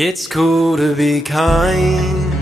It's cool to be kind.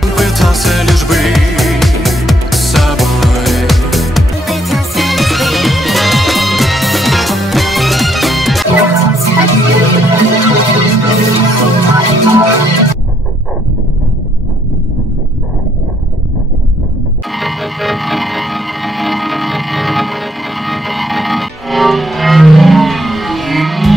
Пытался лишь быть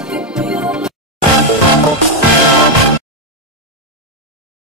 Thank you.